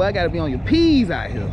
boy, I gotta be on your P's out here.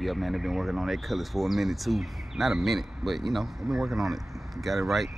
yeah, man, they've been working on that Cutlass for a minute too. Not a minute, but you know, I've been working on it. Got it right.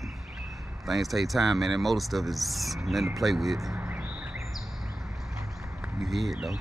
Things take time, man. That motor stuff is nothing to play with. You hear it though.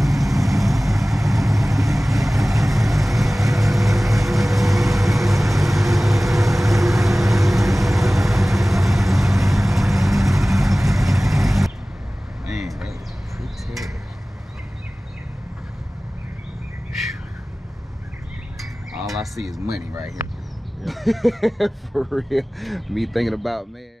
All I see is money right here. For real. Me thinking about, man.